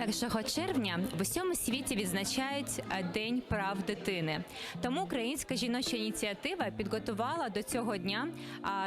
1 червня в усьому світі відзначають е, День прав дитини. Тому українська жіноча ініціатива підготувала до цього дня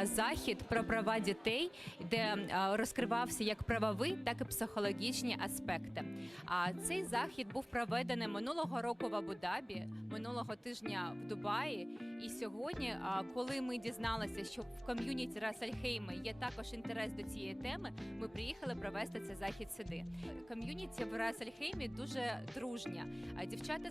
захід про права дітей, де розкривався як правовий, так і психологічні аспекти. А цей захід був проведений минулого року в Абу-Дабі, минулого тижня в Дубаї. І сьогодні, коли ми дізналися, що в ком'юніті Расальхейми є також інтерес до цієї теми, ми приїхали провести цей захід сюди. Ком'юніті в Расальхеймі дуже дружня. А дівчата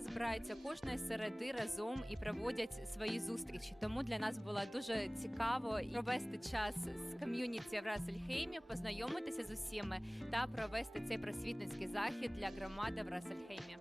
збираються кожної середи разом і проводять свої зустрічі. Тому для нас було дуже цікаво провести час з ком'юніті в Расальхеймі, познайомитися з усіма та провести цей просвітницький захід для громади в Расальхеймі.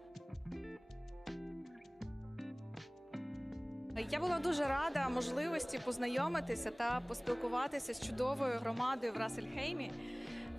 Я була дуже рада можливості познайомитися та поспілкуватися з чудовою громадою в Рассельхеймі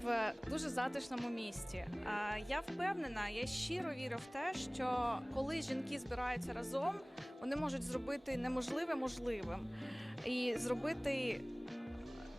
в дуже затишному місті. Я впевнена, я щиро вірю в те, що коли жінки збираються разом, вони можуть зробити неможливе можливим і зробити.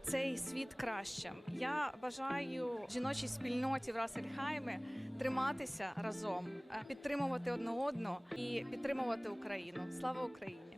Цей світ кращим. Я бажаю жіночій спільноті в Рассельхаймі триматися разом, е, підтримувати одне одного і підтримувати Україну. Слава Україні!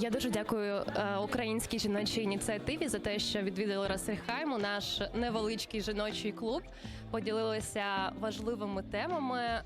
Я дуже дякую е, українській жіночій ініціативі за те, що відвідали Рассельхайму, наш невеличкий жіночий клуб. Поділилися важливими темами, е,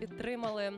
підтримали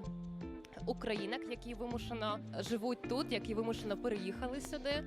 українок, які вимушено живуть тут, які вимушено переїхали сюди.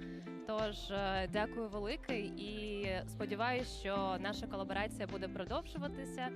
Тож е, дякую велике і сподіваюся, що наша колаборація буде продовжуватися,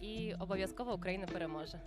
і обов'язково Україна переможе.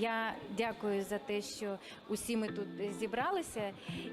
Я дякую за те, що усі ми тут зібралися.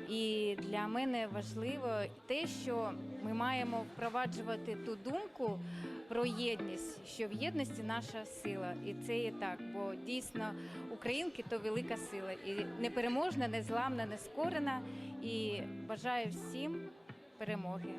І для мене важливо те, що ми маємо впроваджувати ту думку про єдність, що в єдності наша сила, і це є так. Бо дійсно українки то велика сила, і непереможна, незламна, нескорена. І бажаю всім перемоги.